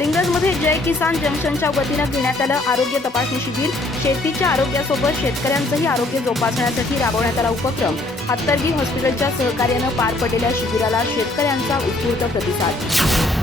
गडिंग्लजमध्ये जय किसान जंक्शनच्या वतीनं घेण्यात आलं आरोग्य तपासणी शिबिर. शेतीच्या आरोग्यासोबत शेतकऱ्यांचंही आरोग्य जोपासण्यासाठी राबवण्यात आला उपक्रम. हत्तरगी हॉस्पिटलच्या सहकार्यानं पार पडलेल्या शिबिराला शेतकऱ्यांचा उत्स्फूर्त प्रतिसाद.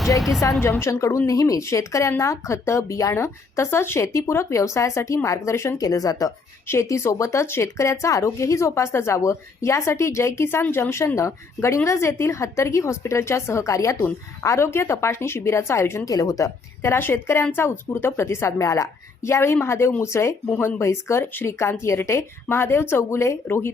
जय किसान जंक्शनकडून नेहमीच शेतकऱ्यांना खतं बियाणं तसंच शेतीपूरक व्यवसायासाठी मार्गदर्शन केलं जातं. शेतीसोबतच शेतकऱ्याचं आरोग्यही जोपासलं जावं. यासाठी जय किसान जंक्शननं गडिंगज येथील हत्तरगी हॉस्पिटलच्या सहकार्यातून आरोग्य तपासणी शिबिराचं आयोजन केलं होतं. त्याला शेतकऱ्यांचा उत्स्फूर्त प्रतिसाद मिळाला. यावेळी महादेव मुसळे मोहन भैसकर श्रीकांत येरटे महादेव चौगुले रोहित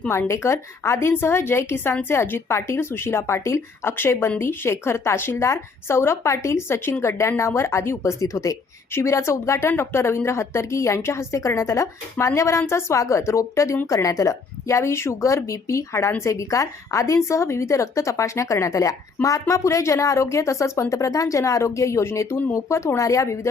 मांडेकर आदींसह जय किसानचे अजित पाटील सुशीला पाटील अक्षय बंदी शेखर तहसीलदार सौरभ पाटील सचिन गड्ड्यांनावर आदी उपस्थित होते. शिबिराचं उद्घाटन डॉक्टर रवींद्र हत्तरगी यांच्या हस्ते करण्यात आलं. मान्यवरांचं स्वागत रोपटं देऊन करण्यात आलं. यावेळी शुगर बीपी हाडांचे विकार आदींसह विविध रक्त तपासण्या करण्यात आल्या. महात्मा फुले जन आरोग्य तसंच पंतप्रधान जन आरोग्य योजनेतून मोफत होणाऱ्या विविध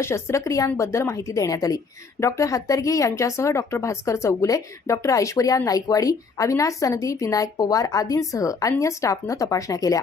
शस्त्रक्रियांबद्दल माहिती देण्यात आली. डॉक्टर हत्तरगी यांच्यासह डॉक्टर भास्कर चौगुले डॉक्टर ऐश्वर्या नाईकवाडी अविनाश सनदी विनायक पवार आदींसह अन्य स्टाफनं तपासण्या केल्या.